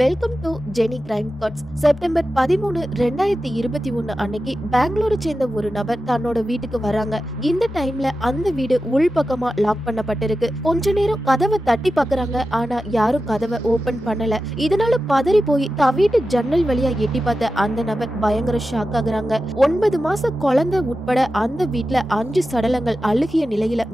Welcome to Jenny crime cuts September பதிமூணு ரெண்டாயிரத்தி இருபத்தி ஒன்னு அன்னைக்கு பெங்களூரை சேர்ந்த ஒரு நபர் தன்னோட வீட்டுக்கு வராங்க. இந்த டைம்ல அந்த வீடு உள்பக்கமா லாக் பண்ணப்பட்டிருக்கு. கொஞ்ச நேரம் கதவை தட்டி பாக்குறாங்க. ஆனா யாரும் கதவை ஓபன் பண்ணல. இதனால பதறி போய் த வீட்டு ஜன்னல் வழியா எட்டி பார்த்த அந்த நபர் பயங்கர ஷாக் ஆகுறாங்க. ஒன்பது மாச குழந்தை உட்பட அந்த வீட்டுல அஞ்சு சடலங்கள் அழுகிய நிலையில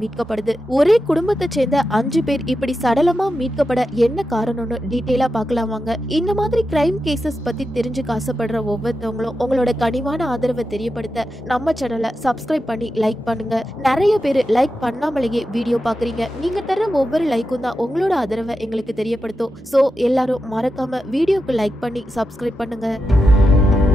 மீட்கப்படுது. ஒரே குடும்பத்தை சேர்ந்த அஞ்சு பேர் இப்படி சடலமா மீட்கப்பட என்ன காரணம்னு டீட்டெயிலா பார்க்கலாம் வாங்க இந்த மாதிரி கிரைம் கேசஸ் பத்தி தெரிஞ்சுக்க ஆசைப்படுற ஒவ்வொருத்தவங்களும் உங்களோட கனிவான ஆதரவை தெரியப்படுத்த நம்ம சேனலை சப்ஸ்கிரைப் பண்ணி லைக் பண்ணுங்க. நிறைய பேர் லைக் பண்ணாமலேயே வீடியோ பாக்குறீங்க. நீங்க தர ஒவ்வொரு லைக்கும் தான் உங்களோட ஆதரவை எங்களுக்கு தெரியப்படுத்தும். ஸோ எல்லாரும் மறக்காம வீடியோக்கு லைக் பண்ணி சப்ஸ்கிரைப் பண்ணுங்க.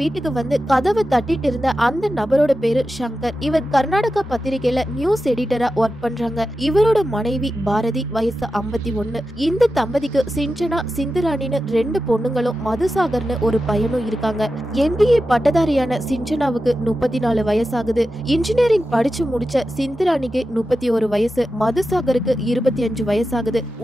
வீட்டுக்கு வந்து கதவை தட்டிட்டு இருந்த அந்த நபரோட பேரு சங்கர். இவர் கர்நாடகா பத்திரிகையில நியூஸ் எடிட்டரா ஒர்க் பண்றாங்க. இவரோட மனைவி பாரதி வயசு ஐம்பத்தி ஒண்ணு. இந்த தம்பதிக்கு சிஞ்சனா சிந்துராணின்னு ரெண்டு பொண்ணுங்களும் மதுசாகர்னு ஒரு பையனும் இருக்காங்க. எம்பிஏ பட்டதாரியான சிஞ்சனாவுக்கு முப்பத்தி நாலு வயசாகுது. இன்ஜினியரிங் படிச்சு முடிச்ச சிந்துராணிக்கு முப்பத்தி ஒரு வயசு மதுசாகருக்கு இருபத்தி அஞ்சு வயசாகுது.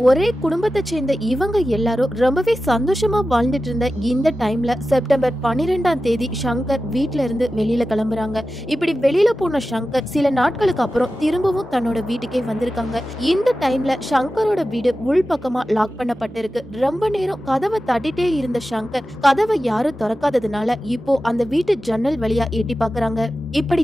ஒரே குடும்பத்தை சேர்ந்த இவங்க எல்லாரும் ரொம்பவே சந்தோஷமா வாழ்ந்துட்டு இருந்த இந்த டைம்ல செப்டம்பர் பன்னிரெண்டாம் தேதி சங்கர் வீட்ல இருந்து வெளியில கிளம்புறாங்க. இப்படி வெளியில போன சங்கர் சில நாட்களுக்கு அப்புறம் திரும்பவும் தன்னோட வீட்டுக்கே வந்திருக்காங்க. இந்த டைம்ல சங்கரோட வீடு உள்பக்கமா லாக் பண்ணப்பட்டிருக்கு. ரொம்ப நேரம் கதவை தட்டிட்டே இருந்த சங்கர் கதவை யாரும் திறக்காததுனால இப்போ அந்த வீட்டு ஜன்னல் வழியா எட்டி பாக்குறாங்க இப்படி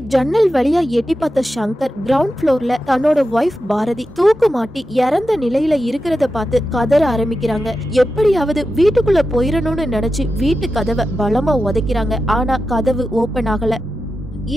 ஜன்னல் வழியா எட்டி பார்த்த சங்கர் கிரவுண்ட் ஃப்ளோர்ல தன்னோட ஒய்ஃப் பாரதி தூக்கு மாட்டி இறந்த நிலையில இருக்கிறத பார்த்து கதற ஆரம்பிக்கிறாங்க. எப்படியாவது வீட்டுக்குள்ள போயிடணும்னு நினைச்சு வீட்டு கதவை பலமா உதைக்கிறாங்க. ஆனா கதவு ஓபன் ஆகல.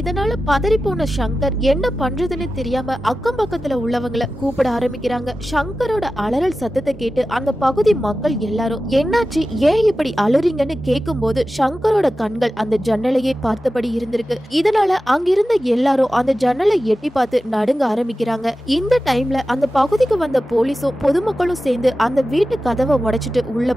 இதனால பதறி போன சங்கர் என்ன பண்றதுன்னு தெரியாம அக்கம் பக்கத்துல உள்ளவங்களை கூப்பிட ஆரம்பிக்கிறாங்க. சங்கரோட அலறல் சத்தத்தை கேட்டு அந்த பகுதி மக்கள் எல்லாரும் என்னாச்சு? ஏன் இப்படி அழுறீங்கன்னு கேட்கும் போது சங்கரோட கண்கள் அந்த ஜன்னலையே பார்த்தபடி இருந்திருக்கு. இதனால அங்கிருந்த எல்லாரும் அந்த ஜன்னலை எட்டி பார்த்து நடுங்க ஆரம்பிக்கிறாங்க. இந்த டைம்ல அந்த பகுதிக்கு வந்த போலீஸும் பொதுமக்களும் சேர்ந்து அந்த வீட்டு கதவை உடைச்சிட்டு உள்ள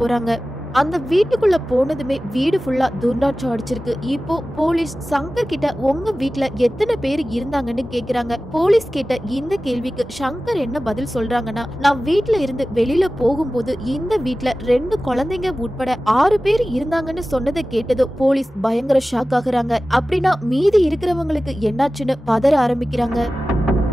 போறாங்க. அந்த வீட்டுக்குள்ள போனதுமே வீடு ஃபுல்லா துர்நாற்றம் அடிச்சிருக்கு. இப்போ போலீஸ் சங்கர் கிட்ட உங்க வீட்டுல எத்தனை பேர் இருந்தாங்கன்னு கேக்குறாங்க. போலீஸ் கேட்ட இந்த கேள்விக்கு சங்கர் என்ன பதில் சொல்றாங்கன்னா நான் வீட்டுல இருந்து வெளியில போகும்போது இந்த வீட்டுல ரெண்டு குழந்தைங்க உட்பட ஆறு பேர் இருந்தாங்கன்னு சொன்னதை கேட்டதும் போலீஸ் பயங்கர ஷாக் ஆகுறாங்க. அப்படின்னா மீதி இருக்கிறவங்களுக்கு என்னாச்சுன்னு பதற ஆரம்பிக்கிறாங்க.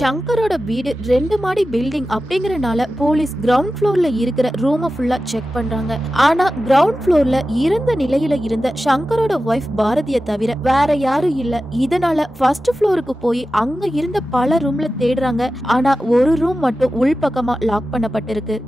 சங்கரோட வீடு ரெண்டு மாடி பில்டிங் அப்படிங்கறனால போலீஸ் கிரவுண்ட் ஃப்ளோர்ல இருக்கிற ரூம ஃபுல்லா செக் பண்றாங்க. ஆனா கிரவுண்ட் ஃப்ளோர்ல இறந்த நிலையில இருந்த சங்கரோட ஒய்ஃப் பாரதிய தவிர வேற யாரும் இல்ல. இதனால ஃபர்ஸ்ட் ஃப்ளோருக்கு போய் அங்க இருந்த பல ரூம்ல தேடுறாங்க. ஆனா ஒரு ரூம் மட்டும் உள்பக்கமா லாக் பண்ணப்பட்டிருக்கு.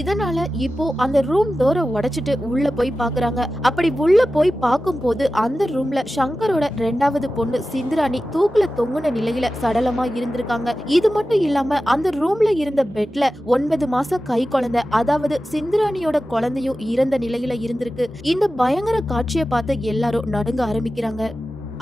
இதனால இப்போ அந்த ரூம் டோரை உடைச்சிட்டு உள்ள போய் பாக்குறாங்க. அப்படி உள்ள போய் பார்க்கும்போது அந்த ரூம்ல சங்கரோட ரெண்டாவது பொண்ணு சிந்துராணி தூக்குல தொங்குன நிலையில சடலமா இருந்திருக்காங்க. இது மட்டும் இல்லாம அந்த ரூம்ல இருந்த பெட்ல ஒன்பது மாச கை குழந்தை அதாவது சிந்துராணியோட குழந்தையும் இறந்த நிலையில இருந்திருக்கு. இந்த பயங்கர காட்சியை பார்த்து எல்லாரும் நடுங்க ஆரம்பிக்கிறாங்க.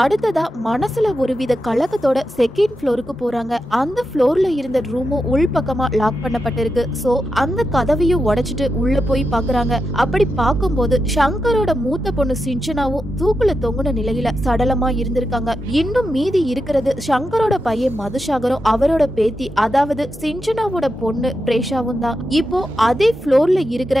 அடுத்ததா மனசுல ஒருவித கலக்கத்தோட செகண்ட் ஃப்ளோருக்கு போறாங்க. அந்த ஃப்ளோர்ல இருந்த ரூமும் உள்பக்கமா லாக் பண்ணப்பட்டிருக்கு. சோ அந்த கதவையும் உடைச்சிட்டு உள்ள போய் பாக்குறாங்க. அப்படி பார்க்கும்போது சங்கரோட மூத்த பொண்ணு சிஞ்சனாவும் தூக்குல தொங்குன நிலையில சடலமா இருந்திருக்காங்க. இன்னும் மீதி இருக்கிறது சங்கரோட பையன் மதுசாகரும் அவரோட பேத்தி அதாவது சிஞ்சனாவோட பொண்ணு பிரேஷாவும் தான். இப்போ அதே ஃப்ளோர்ல இருக்கிற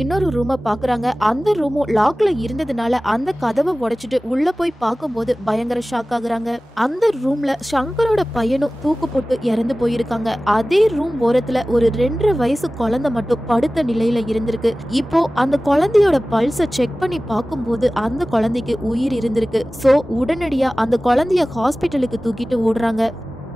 இன்னொரு ரூமை பாக்குறாங்க. அந்த ரூமும் லாக்ல இருந்ததுனால அந்த கதவை உடைச்சிட்டு உள்ள போய் பார்க்கும்போது பயங்கர ஷாக் ஆகுறாங்க. அந்த ரூம்ல சங்கரோட பையனும் தூக்கு போட்டு இறந்து போயிருக்காங்க. அதே ரூம் ஓரத்துல ஒரு ரெண்டரை வயசு குழந்தை மட்டும் படுத்த நிலையில இருந்திருக்கு. இப்போ அந்த குழந்தையோட பல்ஸ செக் பண்ணி பார்க்கும்போது அந்த குழந்தைக்கு உயிர் இருந்திருக்கு. சோ உடனடியா அந்த குழந்தைய ஹாஸ்பிட்டலுக்கு தூக்கிட்டு ஓடுறாங்க.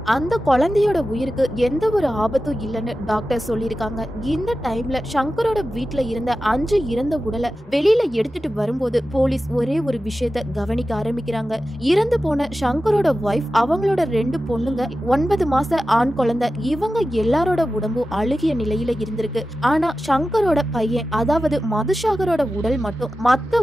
அந்த குழந்தையோட உயிருக்கு எந்த ஒரு ஆபத்தும் இல்லைன்னு டாக்டர் சொல்லியிருக்காங்க. இந்த டைம்ல சங்கரோட வீட்டுல இருந்த அஞ்சு இறந்த உடலை வெளியில எடுத்துட்டு வரும்போது போலீஸ் ஒரே ஒரு விஷயத்த கவனிக்க ஆரம்பிக்கிறாங்க. இறந்து போன சங்கரோட ஒய்ஃப் அவங்களோட ரெண்டு பொண்ணுங்க ஒன்பது மாச ஆண் குழந்தை இவங்க எல்லாரோட உடம்பும் அழுகிய நிலையில இருந்திருக்கு. ஆனா சங்கரோட பையன் அதாவது மதுசாகரோட உடல் மட்டும் மத்த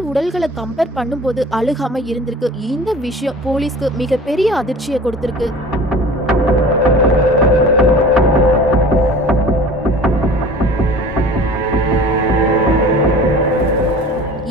உடல்களை கம்பேர் பண்ணும்போது அழுகாம இருந்திருக்கு. இந்த விஷயம் போலீஸ்க்கு மிகப்பெரிய அதிர்ச்சியை கொடுத்திருக்கு.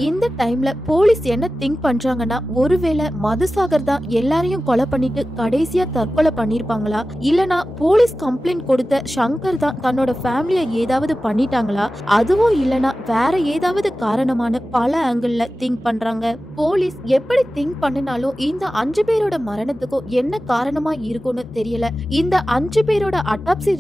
இந்த டைம்ல போலீஸ் என்ன திங்க் பண்றாங்கன்னா ஒருவேளை மதுசாகர் தான் எல்லாரையும் கொலை பண்ணிட்டு கடைசியா தற்கொலை பண்ணிருப்பாங்களா? இல்லனா போலீஸ் கம்ப்ளைண்ட் கொடுத்த சங்கர் தான் தன்னோட ஃபேமிலிய ஏதாவது பண்ணிட்டாங்களா? அதுவும் இல்லனா வேற ஏதாவது காரணமான பல ஆங்கிள் திங்க் பண்றாங்க. போலீஸ் எப்படி திங்க் பண்ணினாலும் இந்த அஞ்சு பேரோட மரணத்துக்கும் என்ன காரணமா இருக்கும்னு தெரியல. இந்த அஞ்சு பேரோட அட்டாப்சி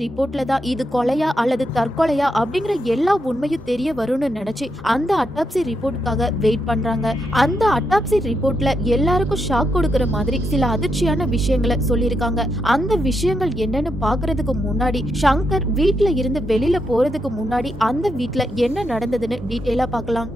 ரிப்போர்ட்ல தான் இது கொலையா அல்லது தற்கொலையா அப்படிங்கிற எல்லா உண்மையும் தெரிய வரும்னு நினைச்சு அந்த அட்டாப்சி ரிப்போர்ட் ரிப்போர்ட்டுக்காக வெயிட் பண்றாங்க. அந்த அட்டாப்சி ரிப்போர்ட்ல எல்லாருக்கும் ஷாக் கொடுக்கிற மாதிரி சில அதிர்ச்சியான விஷயங்களை சொல்லியிருக்காங்க. அந்த விஷயங்கள் என்னன்னு பாக்குறதுக்கு முன்னாடி சங்கர் வீட்டுல இருந்து வெளியில போறதுக்கு முன்னாடி அந்த வீட்டுல என்ன நடந்ததுன்னு டீட்டெயிலா பார்க்கலாம்.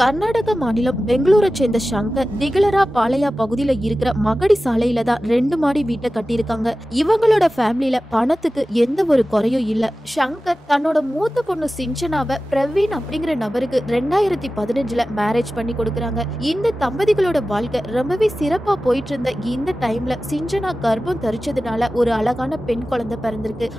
கர்நாடக மாநிலம் பெங்களூரை சேர்ந்த சங்கர் திகலரா பாளையா பகுதியில இருக்கிற மகடி சாலையில தான் ரெண்டு மாடி வீட்டை கட்டியிருக்காங்க. இவங்களோட ஃபேமிலியில பணத்துக்கு எந்த ஒரு குறையும் இல்ல. சங்கர் தன்னோட மூத்த பொண்ணு சிஞ்சனாவை பிரவீன் அப்படிங்கிற நபருக்கு ரெண்டாயிரத்தி பதினஞ்சுல மேரேஜ் பண்ணி கொடுக்குறாங்க. இந்த தம்பதிகளோட வாழ்க்கை ரொம்பவே சிறப்பா போயிட்டு இருந்த இந்த டைம்ல சிஞ்சனா கர்ப்பம் தரிச்சதுனால ஒரு அழகான பெண் குழந்தை பிறந்திருக்கு.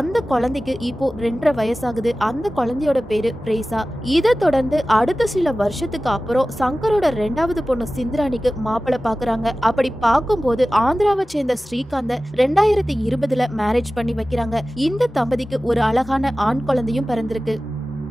அந்த குழந்தைக்கு இப்போ ரெண்டரை வயசாகுது. அந்த குழந்தையோட பேரு பிரேசா. இதை தொடர்ந்து அடுத்த சில வருஷத்துக்கு அப்புறம் சங்கரோட ரெண்டாவது பொண்ணு சிந்திராணிக்கு மாப்பிள்ள பாக்குறாங்க. அப்படி பார்க்கும்போது ஆந்திராவை சேர்ந்த ஸ்ரீகாந்த ரெண்டாயிரத்தி இருபதுல மேரேஜ் பண்ணி வைக்கிறாங்க. இந்த தம்பதிக்கு ஒரு அழகான ஆண் குழந்தையும் பிறந்திருக்கு.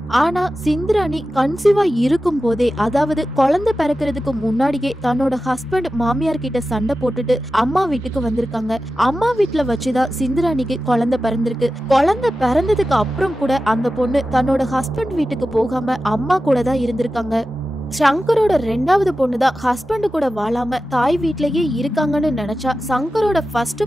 ஆனா சிந்திராணி கன்சீவா இருக்கும் போதே அதாவது குழந்தை பிறக்கிறதுக்கு முன்னாடியே தன்னோட ஹஸ்பண்ட் மாமியார் கிட்ட சண்டை போட்டுட்டு அம்மா வீட்டுக்கு வந்திருக்காங்க. அம்மா வீட்டுல வச்சுதான் சிந்திராணிக்கு குழந்தை பிறந்திருக்கு. குழந்தை பிறந்ததுக்கு அப்புறம் கூட அந்த பொண்ணு தன்னோட ஹஸ்பண்ட் வீட்டுக்கு போகாம அம்மா கூட தான் இருந்திருக்காங்க. சங்கரோட ரெண்டாவது பொண்ணு தான் ஹஸ்பண்ட் கூட வாழாம தாய் வீட்லயே இருக்காங்கன்னு நினைச்சா சங்கரோட ஃபர்ஸ்ட்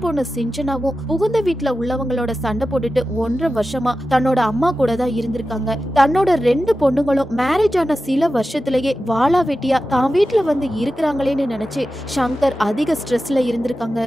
பொண்ணு சிஞ்சனாவும் புகுந்த வீட்டுல உள்ளவங்களோட சண்டை போட்டுட்டு ஒன்றரை வருஷமா தன்னோட அம்மா கூட தான் இருந்திருக்காங்க. தன்னோட ரெண்டு பொண்ணுங்களும் மேரேஜ் ஆன சில வருஷத்திலேயே வாழா வெட்டியா தான் வீட்டுல வந்து இருக்கிறாங்களேன்னு நினைச்சு சங்கர் அதிக ஸ்ட்ரெஸ்ல இருந்திருக்காங்க.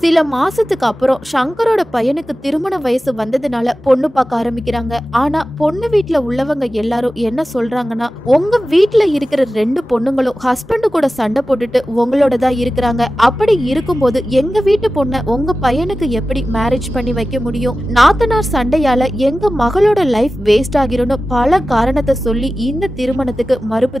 சில மாசத்துக்கு அப்புறம் சங்கரோட பையனுக்கு திருமண வயசு வந்ததுனால பொண்ணு பார்க்க ஆரம்பிக்கிறாங்க. ஆனா பொண்ணு வீட்டுல உள்ளவங்க எல்லாரும் என்ன சொல்றாங்கன்னா உங்க வீட்டுல இருக்கிற ரெண்டு பொண்ணுங்களும் ஹஸ்பண்ட் கூட சண்டை போட்டுட்டு உங்களோட தான் இருக்கிறாங்க. அப்படி இருக்கும்போது எங்க வீட்டு பொண்ணை உங்க பையனுக்கு எப்படி மேரேஜ் பண்ணி வைக்க முடியும்? நாத்தனார் சண்டையால எங்க மகளோட லைஃப் வேஸ்ட் ஆகிரும்னு பல காரணத்தை சொல்லி இந்த திருமணத்துக்கு மறுப்பு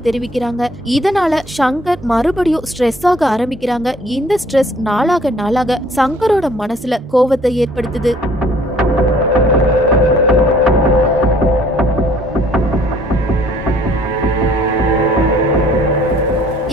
தெரிவிக்கிறாங்க. இதனால சங்கர் மறுபடியும் ஸ்ட்ரெஸ் ஆக ஆரம்பிக்கிறாங்க. இந்த ஸ்ட்ரெஸ் நாளாக நாளாக சங்கரோட மனசுல கோவத்தை ஏற்படுத்துது.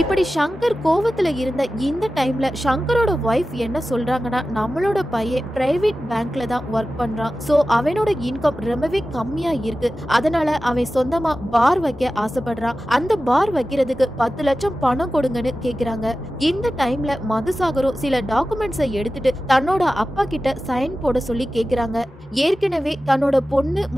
இப்படி சங்கர் கோவத்துல இருந்த இந்த டைம்ல சங்கரோட ஒய்ஃப் என்ன சொல்றாங்கன்னா நம்மளோட பையன் பிரைவேட் பேங்க்ல தான் ஒர்க் பண்றான். சோ அவனோட இன்கம் ரொம்பவே கம்மியா இருக்கு. அதனால அவன் சொந்தமா பார் வைக்க ஆசைப்படுறான். அந்த பார் வைக்கிறதுக்கு பத்து லட்சம் பணம் கொடுங்கன்னு கேக்குறாங்க. இந்த டைம்ல மதுசாகரும் சில டாக்குமெண்ட்ஸை எடுத்துட்டு தன்னோட அப்பா கிட்ட சைன் போட சொல்லி கேக்குறாங்க. ஏற்கனவே தன்னோட பொண்ணு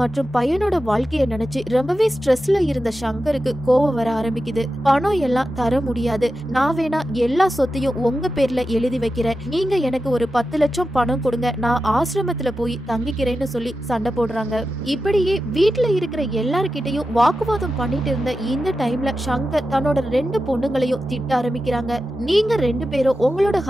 மற்றும் பையனோட வாழ்க்கையை நினைச்சு ரொம்பவே ஸ்ட்ரெஸ்ல இருந்த சங்கருக்கு கோவம் வர ஆரம்பிக்குது. பணம் எல்லாம் தர முடியாது. நான் வேணா எல்லா சொத்தையும் உங்க பேர்ல எழுதி வைக்கிறேன். நீங்க எனக்கு ஒரு பத்து லட்சம் பணம் கொடுங்க. நான் ஆசிரமத்துல போய் தங்கிக்கிறேன்னு சொல்லி சண்டை போடுறாங்க. இப்படியே வீட்டுல இருக்கிற எல்லார்கிட்டையும் வாக்குவாதம் பண்ணிட்டு இருந்த இந்த டைம்ல சங்கர் தன்னோட ரெண்டு பொண்ணுங்களையும் திட்ட ஆரம்பிக்கிறாங்க. நீங்க ரெண்டு பேரும் உங்களோட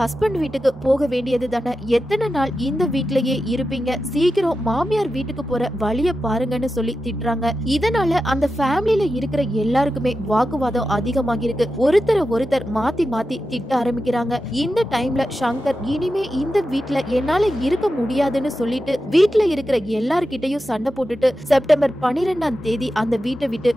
ஹஸ்பண்ட் வீட்டுக்கு போக வேண்டியது தானே? எத்தனை நாள் இந்த வீட்லயே இருப்பீங்க? சீக்கிரம் மாமியார் வீட்டுக்கு போற வழிய பாருங்கன்னு சொல்லி திட்டுறாங்க. இதனால அந்த ஃபேமிலியில இருக்கிற எல்லாருக்குமே வாக்குவாதம் அதிகமாகிருக்கு ஒரு ஒருத்தரை ஒருத்தர் மாத்தி மாத்தி திட்ட ஆரம்பிக்கிறாங்க. இந்த டைம்ல சங்கர் இனிமே இந்த வீட்டுல என்னால இருக்க முடியாதுன்னு சொல்லிட்டு வீட்டுல இருக்கிற எல்லார்கிட்டயும் சண்டை போட்டுட்டு செப்டம்பர் பனிரெண்டாம் தேதி அந்த வீட்டை விட்டு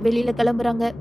வெளியில கிளம்புறாங்க.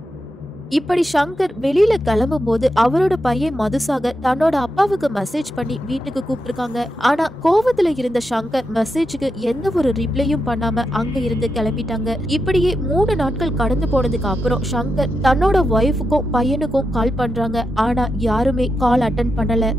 இப்படி சங்கர் வெளியில கிளம்பும் போது அவரோட பையன் மதுசாகர் தன்னோட அப்பாவுக்கு மெசேஜ் பண்ணி வீட்டுக்கு கூப்பிட்டுருக்காங்க. ஆனா கோவத்துல இருந்த சங்கர் மெசேஜுக்கு எந்த ஒரு ரிப்ளையும் பண்ணாம அங்க இருந்து கிளம்பிட்டாங்க. இப்படியே மூணு நாட்கள் கடந்து போனதுக்கு அப்புறம் சங்கர் தன்னோட ஒய்ஃபுக்கும் பையனுக்கும் கால் பண்றாங்க. ஆனா யாருமே கால் அட்டன் பண்ணல.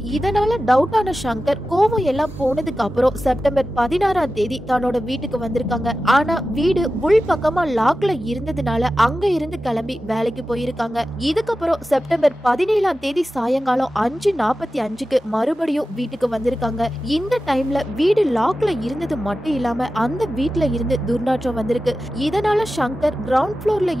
இதனால டவுட் ஆன சங்கர் கோவம் எல்லாம் போனதுக்கு அப்புறம் செப்டம்பர் பதினாறாம் தேதி தன்னோட வீட்டுக்கு வந்திருக்காங்க. ஆனா வீடு உள் பக்கமா லாக்ல இருந்ததுனால அங்க இருந்து கிளம்பி வேலைக்கு போயிருக்காங்க. இதுக்கப்புறம் செப்டம்பர் பதினேழாம் தேதி சாயங்காலம் அஞ்சு நாற்பத்தி அஞ்சுக்கு மறுபடியும் வீட்டுக்கு வந்திருக்காங்க. இந்த டைம்ல வீடு லாக்ல இருந்தது மட்டும் இல்லாம அந்த வீட்டுல இருந்து துர்நாற்றம் வந்திருக்கு. இதனால சங்கர் கிரவுண்ட் ஃப்ளோர்ல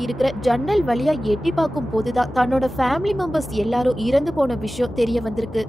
இருக்கிற ஜன்னல் வழியா எட்டி பார்க்கும் போதுதான் தன்னோட ஃபேமிலி மெம்பர்ஸ் எல்லாரும் இறந்து போன விஷயம் தெரிய வந்திருக்கு.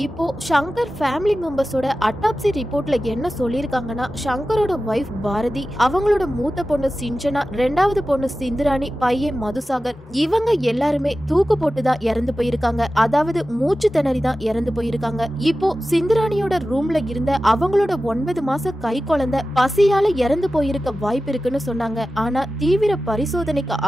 இப்போ சங்கர் ஃபேமிலி மெம்பர்ஸோட அட்டாப்சி ரிப்போர்ட்ல என்ன சொல்லியிருக்காங்கன்னா சங்கரோட ஒய்ஃப் பாரதி அவங்களோட மூத்த பொண்ணு சிஞ்சனா ரெண்டாவது பொண்ணு சிந்துராணி பையன் மதுசாகர் இவங்க எல்லாருமே தூக்கு போட்டு தான் இறந்து போயிருக்காங்க. அதாவது மூச்சு திணறி தான் இறந்து போயிருக்காங்க. இப்போ சிந்துராணியோட ரூம்ல இருந்த அவங்களோட ஒன்பது மாச கை குழந்தை பசியால இறந்து போயிருக்க வாய்ப்பு இருக்குன்னு சொன்னாங்க. ஆனா தீவிர பரிசோதனைக்கு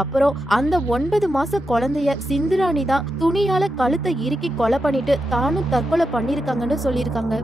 அப்புறம் அந்த ஒன்பது மாச குழந்தைய சிந்துராணி தான் துணியால கழுத்தை இறுக்கி கொலை பண்ணிட்டு தானும் தற்கொலை பண்ணியிருக்காங்கன்னு சொல்லியிருக்காங்க.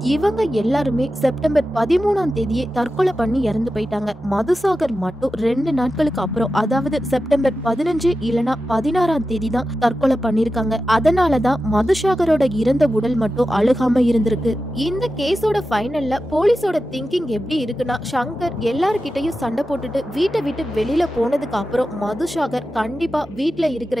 இவங்க எல்லாருமே செப்டம்பர் பதிமூணாம் தேதியே தற்கொலை பண்ணி இறந்து போயிட்டாங்க. மதுசாகர் மட்டும் ரெண்டு நாட்களுக்கு அப்புறம் அதாவது செப்டம்பர் பதினஞ்சு இல்லனா பதினாறாம் தேதி தான் தற்கொலை பண்ணிருக்காங்க அதனாலதான் மதுசாகரோட இறந்த உடல் மட்டும் அழுகாம இருந்திருக்கு. இந்த கேஸோட ஃபைனல்ல போலீஸோட திங்கிங் எப்படி இருக்குன்னா சங்கர் எல்லார்கிட்டயும் சண்டை போட்டுட்டு வீட்டை விட்டு வெளியில போனதுக்கு அப்புறம் மதுசாகர் கண்டிப்பா வீட்டுல இருக்கிற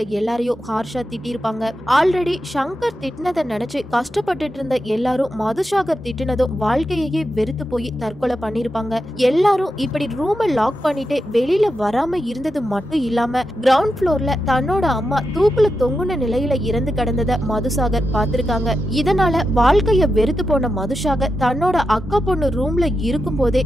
எல்லாரையும் ஹார்ஷா திட்டிருப்பாங்க. ஆல்ரெடி சங்கர் திட்டினதை நினைச்சு கஷ்டப்பட்டுட்டு இருந்த எல்லாரும் மதுசாகர் திட்டினதும் வாழ்க்கையே வெறுத்து போய் தற்கொலை பண்ணிருப்பாங்க. எல்லாரும் இப்படி ரூமை லாக் பண்ணிட்டு வெளியில வராம இருந்தது மட்டும் இல்லாம கிரவுண்ட் ஃப்ளோர்ல தன்னோட அம்மா தூக்குல தொங்குன நிலையில இறந்து கிடந்தத மதுசாகர் பார்த்திருக்காங்க. இதனால வாழ்க்கைய வெறுத்து போன மதுசாகர் தன்னோட அக்கா பொண்ணு ரூம்ல இருக்கும் போதே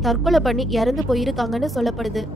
தற்கொலை பண்ணி இறந்து போயிருக்காங்கன்னு சொல்லப்படுது.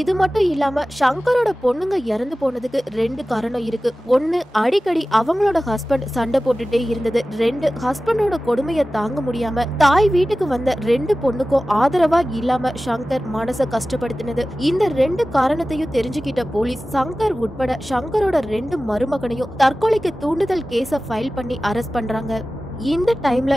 இது மட்டும் இல்லாம சங்கரோட பொண்ணுங்க இறந்து போனதுக்கு ரெண்டு காரணம் இருக்கு. ஒன்னு அடிக்கடி அவங்களோட ஹஸ்பண்ட் சண்டை போட்டுட்டே இருந்தது. ரெண்டு ஹஸ்பண்டோட கொடுமையை தாங்க முடியாம தாய் வீட்டுக்கு வந்த ரெண்டு பொண்ணுக்கும் ஆதரவா இல்லாம சங்கர் மனச கஷ்டப்படுத்தினது. இந்த ரெண்டு காரணத்தையும் தெரிஞ்சுக்கிட்ட போலீஸ் சங்கர் உட்பட சங்கரோட ரெண்டு மருமகனையும் தற்கொலைக்கு தூண்டுதல் கேஸ ஃபைல் பண்ணி அரெஸ்ட் பண்றாங்க. இந்த டைம்ல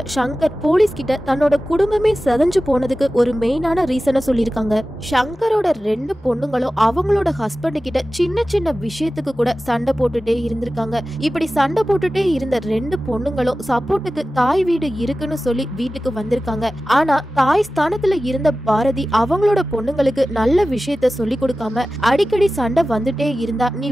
சங்கர் போலீஸ் கிட்ட தன்னோட குடும்பமே செதஞ்சு போனதுக்கு ஒரு மெயினான ரீசனை சொல்லியிருக்காங்க. சங்கரோட ரெண்டு பொண்ணுங்களும் அவங்களோட ஹஸ்பண்ட் கிட்ட சின்ன சின்ன விஷயத்துக்கு கூட சண்டை போட்டுட்டே இருந்திருக்காங்க. இப்படி சண்டை போட்டுட்டே இருந்த ரெண்டு பொண்ணுங்களும் சப்போர்ட்டுக்கு தாய் வீடு இருக்குன்னு சொல்லி வீட்டுக்கு வந்திருக்காங்க. ஆனா தாய் ஸ்தானத்துல இருந்த பாரதி அவங்களோட பொண்ணுங்களுக்கு நல்ல விஷயத்த சொல்லி கொடுக்காம அடிக்கடி சண்டை வந்துட்டே இருந்தா நீ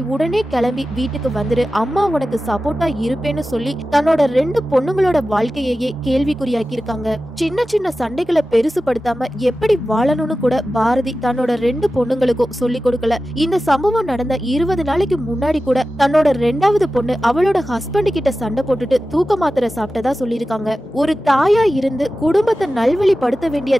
உடனே கிளம்பி வீட்டுக்கு வந்துரு. அம்மா உனக்கு சப்போர்ட்டா இருப்பேன்னு சொல்லி தன்னோட ரெண்டு பொண்ணுங்களோட வாழ்க்கையையே கேள்விக்குறியாக்கி இருக்காங்க சின்ன சின்ன சண்டைகளை பெருசுபடுத்தாம எப்படி வாழணும்னு கூட பாரதி தன்னோட ரெண்டு பொண்ணுங்களுக்கும் சொல்லி கொடுக்கல. இந்த சம்பவம் நடந்த இருபது நாளைக்கு முன்னாடி கூட தன்னோட ரெண்டாவது பொண்ணு அவளோட ஹஸ்பண்ட் கிட்ட சண்டை போட்டுட்டு தூக்க மாத்திரை சாப்பிட்டதா சொல்லியிருக்காங்க. ஒரு தாயா இருந்து குடும்பத்தை நல்வழிப்படுத்த வேண்டிய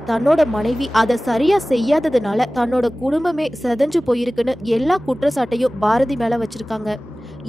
தன்னோட மனைவி அதை சரியா செய்யாததுனால தன்னோட குடும்பமே செதஞ்சு போயிருக்குன்னு எல்லா குற்றச்சாட்டையும் பாரதி மேல வச்சிருக்காங்க.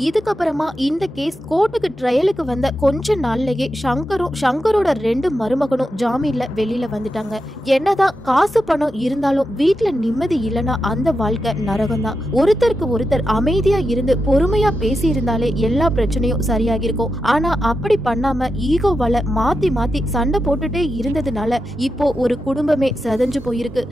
இதுக்கப்புறமா இந்த கேஸ் கோர்ட்டுக்கு ட்ரையலுக்கு வந்த கொஞ்ச நாள்லயே சங்கரும் சங்கரோட ரெண்டு மருமகனும் ஜாமீன்ல வெளியில வந்துட்டாங்க. என்னதான் காசு பணம் இருந்தாலும் வீட்டுல நிம்மதி இல்லைன்னா அந்த வாழ்க்கை நரகம் தான் ஒருத்தருக்கு ஒருத்தர் அமைதியா இருந்து பொறுமையா பேசி இருந்தாலே எல்லா பிரச்சனையும் சரியாகி இருக்கும் ஆனா அப்படி பண்ணாம ஈகோவால மாத்தி மாத்தி சண்டை போட்டுட்டே இருந்ததுனால இப்போ ஒரு குடும்பமே செதஞ்சு போயிருக்கு.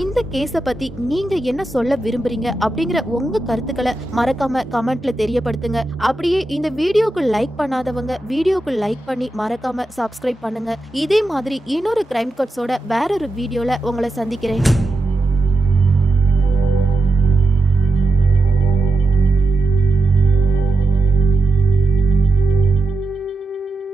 இந்த கேஸ பத்தி நீங்க என்ன சொல்ல விரும்புறீங்க அப்படிங்கிற உங்க கருத்துக்களை மறக்காம கமெண்ட்ல தெரியப்படுத்துங்க அப்படியே இந்த வீடியோக்கு லைக் பண்ணாதவங்க வீடியோக்கு லைக் பண்ணி மறக்காம சப்ஸ்கிரைப் பண்ணுங்க. இதே மாதிரி இன்னொரு கிரைம் கட்ஸோட வேறொரு வீடியோல உங்களை சந்திக்கிறேன்.